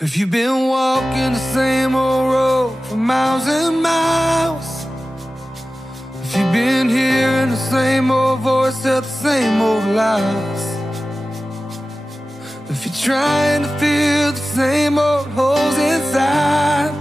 If you've been walking the same old road for miles and miles, if you've been hearing the same old voice at the same old lies, if you're trying to fill the same old holes inside,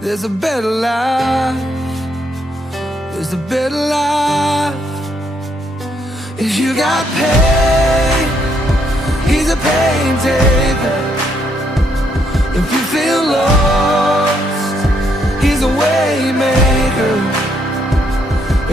there's a better life. There's a better life. If you got pain, he's a pain lost, he's a way maker.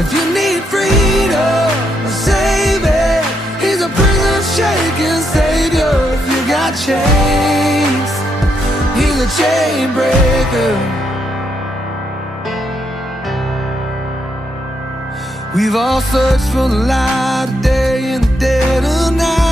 If you need freedom, a savior, he's a prison shaking savior. If you got chains, he's a chain breaker. We've all searched for the light of day in the dead of night.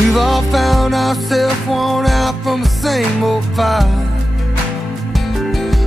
We've all found ourselves worn out from the same old fight.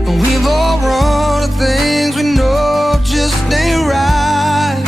And we've all run to things we know just ain't right.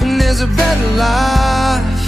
And there's a better life.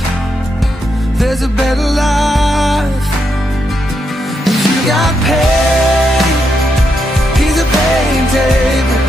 There's a better life. If you got pain, he's a pain taker.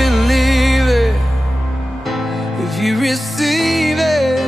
Believe it, if you receive it,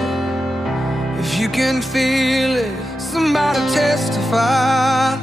if you can feel it, somebody testify.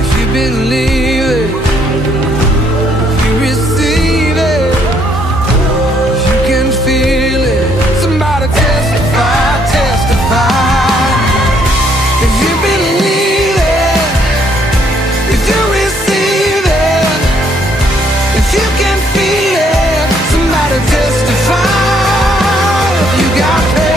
If you believe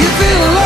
you feel alive